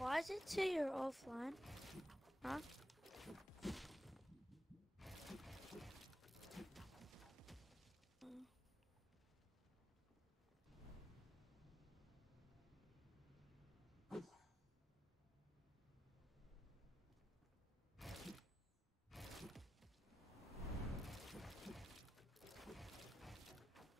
Why is it say you're offline? Huh?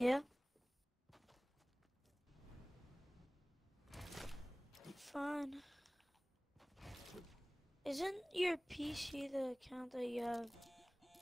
Yeah. Fine. Isn't your PC the account that you have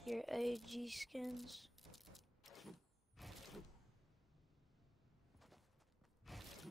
your AG skins?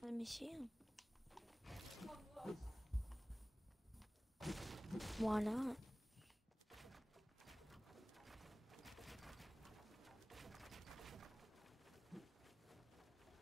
Let me see them. Why not?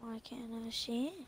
Why can't I see it?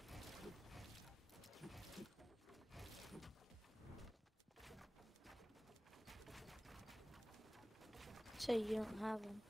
So you don't have them.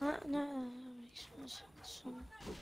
Uh, no, that makes no sense.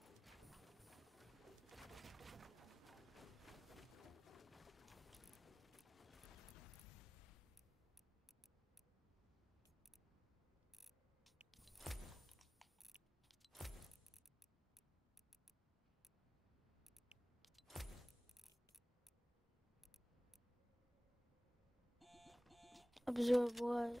Absorb what?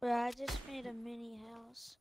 Bro, I just made a mini house.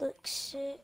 Looks sick.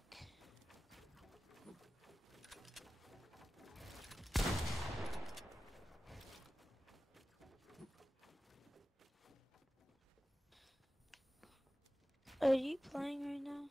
Are you playing right now?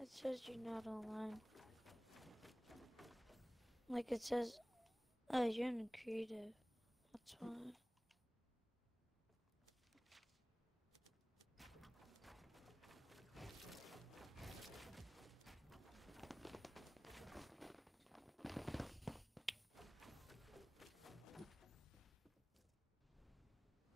It says you're not online. Like it says, oh, you're in creative. That's why.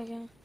Okay.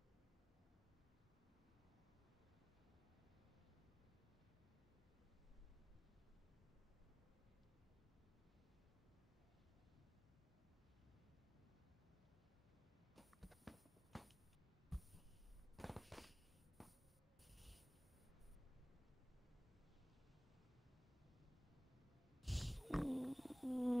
Mm.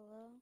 Hello?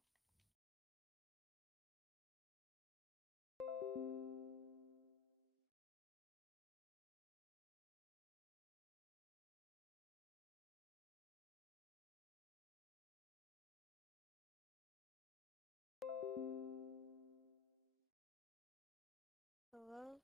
Hello?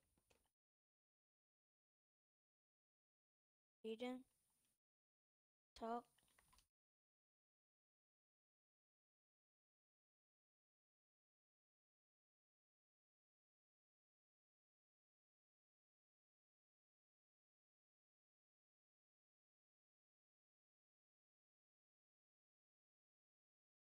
Eden? Talk?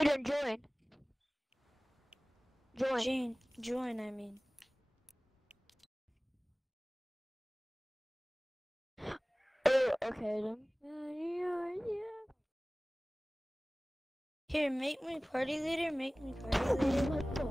Aiden, join. Join. Join, join, I mean. Oh, okay then. Here, make me party leader, make me party leader, What the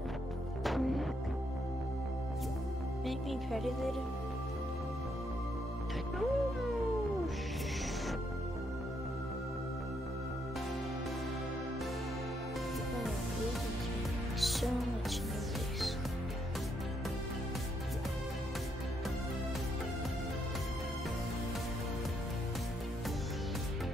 make me party leader. So much noise.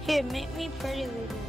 Here, make me pretty leader.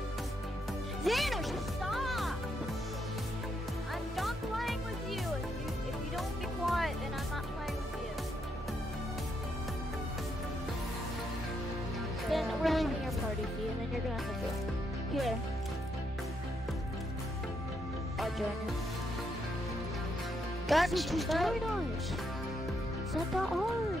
It's not that hard.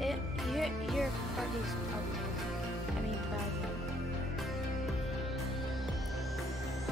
It, your, your party's public. I mean.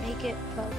Make it public.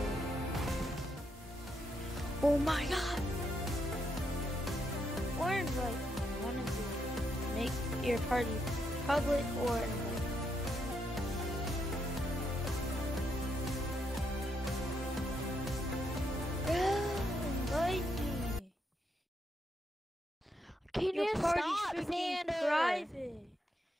Oh my god! Or invite one of you. Make your party public or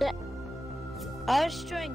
That, I was join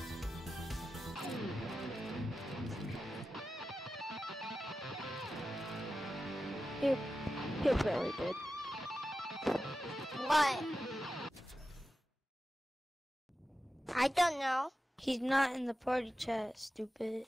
He's not in the party chat, stupid.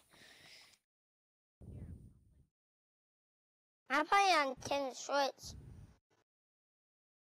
I'm playing on Nintendo Switch.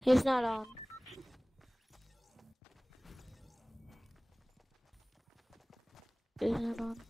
He's not on. He's not on.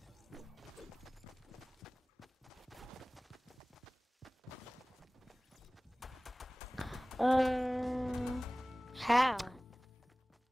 Uh, How?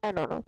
I don't know.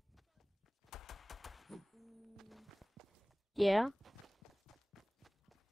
Yeah.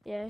Yeah.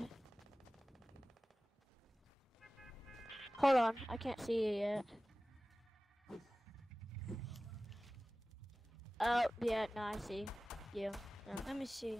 Hold on, I can't see you yet. Oh, yeah, no, I see you. Let me see.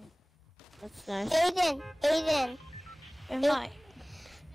That's nice. Aiden, Aiden, Am It- I?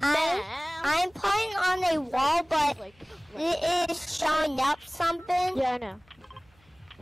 I'm, I'm playing on a wall, but like, it is showing up something. yeah, I know.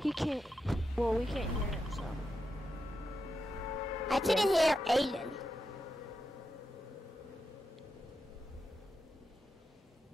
He can't. Well, we can't hear him, so. I didn't hear Aiden.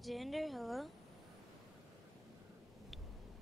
Xander, hello?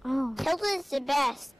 Oh. Tilda's the best.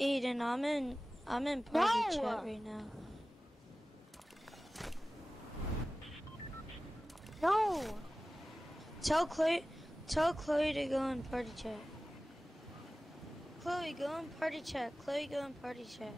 Aiden, I'm in I'm in party No. chat right now. No. Tell Chloe tell Chloe to go in party chat. Chloe, go in party chat. Chloe, go in party chat.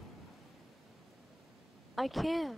I can't.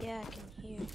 Yeah, I can hear.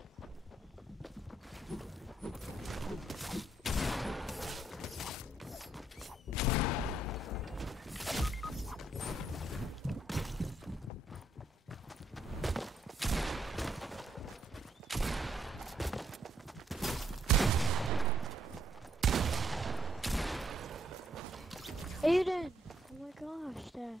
Aiden. Oh my gosh, Dad.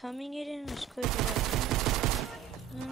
Coming it in as quick as I can. No.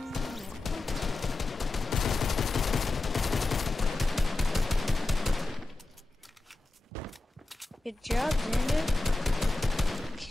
Good job, Xander.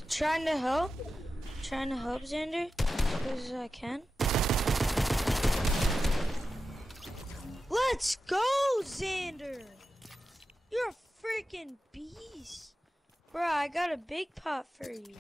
Trying to help. Trying to help Xander as quick as I can. Let's go, Xander! You're a freaking beast. Bro, I got a big pot for you.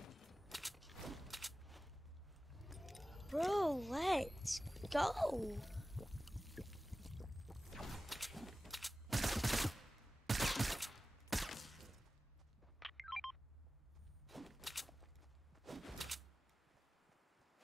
Bro, let's go.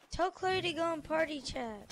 Tell Chloe to go in party chat.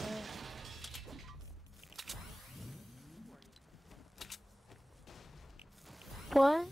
bro. What?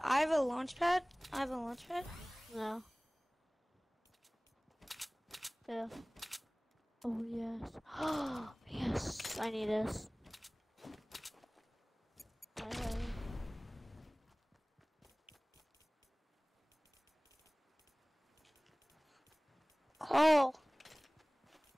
I have a launch pad. I have a launch pad. No. Yeah. Oh yes. Oh, yes, I need this. Alright. Cole.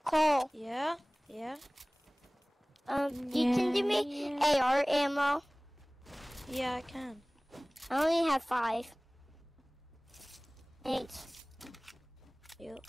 Cole. Yeah, yeah, Um, you can give me AR ammo. yeah. I can. I only have five. Eight. Yep.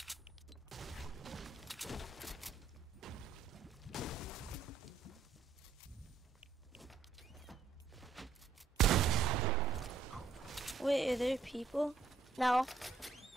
Wait, are there people? No.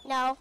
No.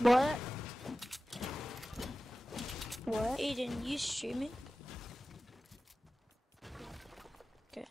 What? What? Aiden, you streaming? Okay.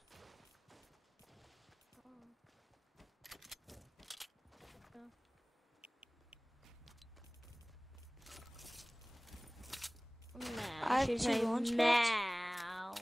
My launch. Meow.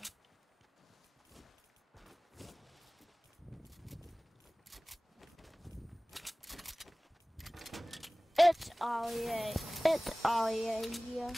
It's Ollie. It's Ollie here.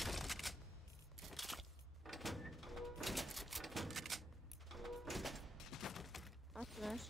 That's nice.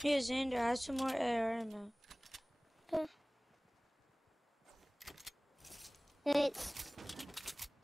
Here, Xander, I have some more AR ammo. Eight.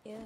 Yeah.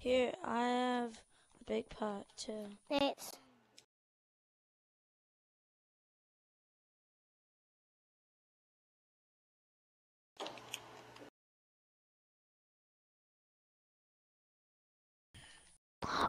Here, I have a big pot too. Eight.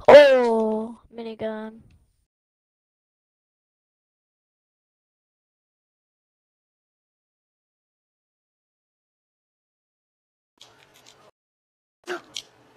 Oh, minigun.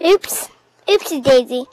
Oops. Oopsie daisy.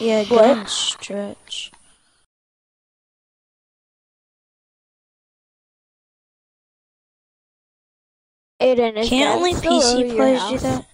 Yeah, What? don't stretch. Aiden, is Can't only PC players do that?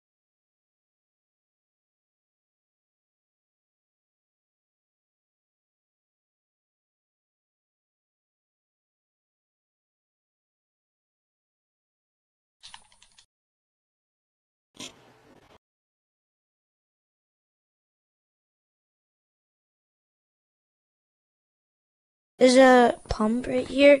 Is a pump right here?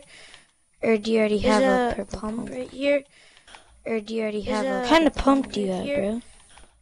Or do you already Is have a a purple pump right here? Or do you already have a... What kind of pump do you have, bro?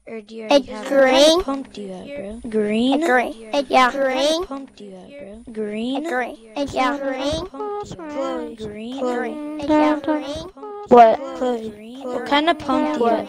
Or do you already A have green. What kind of pump do you have, bro? Green? A green. A yeah, What kind green. of pump do you have, bro? A Green? green. A yeah, green. Chloe. Green? Green. Yeah, green. What? What kind of pump do you have?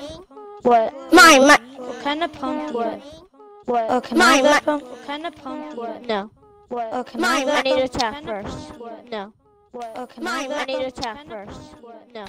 What? Mine, mine. What kind of pump do you have? What? Oh, can I have that pump? What kind of pump do you have? No. What? Can I have Mine, I need a pump? tap What first. pump do you have? No. Can Mine, I need a pump? tap What kind of first. pump do you have? No.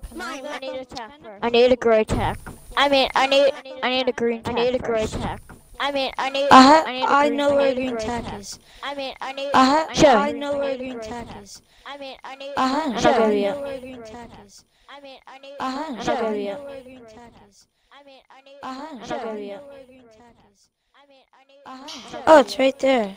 Can I Mine, I need a pump? tap first. I need a gray tack. I mean, I need, I need a green. I need a gray tack. I mean, I need. I, ha- I need a I know where need green gray tack tack. is. I mean, I need. Uh-huh. I, ha- I Show. need a I green- know where need green gray tack tack. is. I mean, I need. Uh-huh. I, ha- I'm Show. gonna I know it. where green tack uh-huh. is. I mean, I need. I, ha- I'm Show. gonna I know it. where green tack is. I mean, I need. I, ha- I'm Show. not I know where green tack is. I mean, I need. I, ha- Show. Oh, it's right there. I mean, I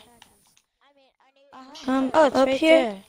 need. I, ha- Um, oh, it's Up right here? there.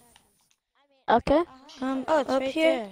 Okay. Um, oh, it's Up right here? there.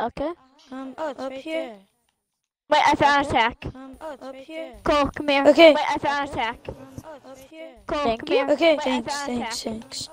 Okay. Um, oh, it's Up right here? there. Wait, I found a Okay. tack. Um, oh, Up here. Cole, come here. Okay. Wait, I found a tack. Um, oh, it's right. Cole, Thank come here. Okay, Wait, thanks, thanks, thanks.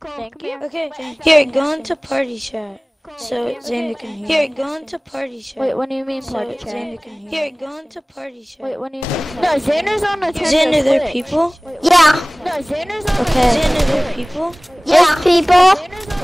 Cole, Thank come here. Okay, Wait, here, go into party chat. Cole, So here. Xander can hear. Here, go into party chat. Wait, what do you mean so party Xander can hear. Here, go into party chat. Wait, what do you mean? No, Xander's on the Xander, there are people? Yeah. No, Xander's on Okay. the Xander, there are people? Yeah, people.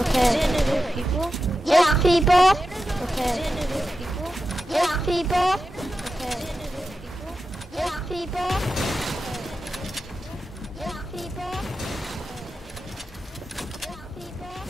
Okay. Xander, there are people? Yeah, people. Okay. Xander, there people? Yeah, people. Okay. Yeah, people. Yeah, people. Yeah, people.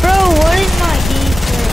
Bro, what is my ether?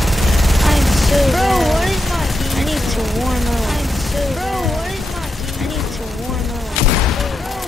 I'm so Bro, what is my ether? I need to warm up. I'm so Bro, what is my? I need to warm up. Bro,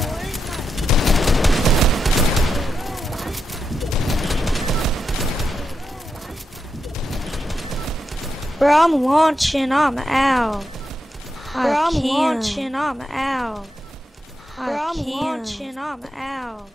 what is my Bro, I'm launching, I'm out. Bro, I'm launching, I'm out. Bro, I'm launching, I'm out.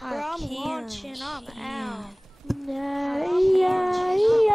Bro, I'm launching, I'm out. Bro, I'm out.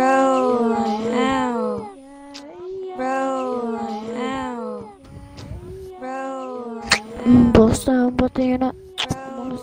Bro, out. Bro, out. Bro,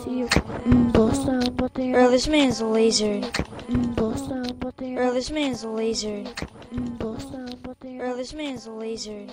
see you. Boston, but they're Bro, this man's lasered. Boston, but they're Bro, this man's lasered. Boston, but they're Bro, this man's lasered.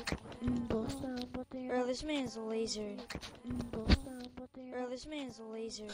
Boston, but they're Bro, this man's but they're Bro, this man's lasered.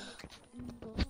Boston,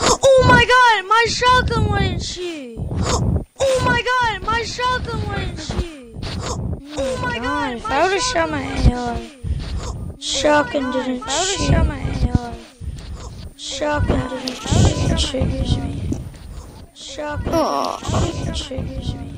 Oh my god, my shotgun wouldn't shoot. Oh my god, my shotgun wouldn't shoot. Oh, oh my god, if I would have shot my AR. Oh shotgun didn't shoot. I would have shot my AR. Shotgun didn't shoot. Triggers me. Shotgun. Oh. It triggers me.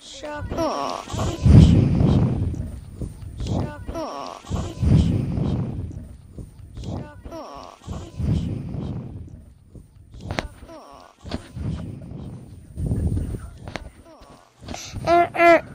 Shotgun didn't shoot. It triggers me. Shotgun shoot. It triggers me. Shotgun didn't shoot.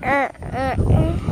Yeah.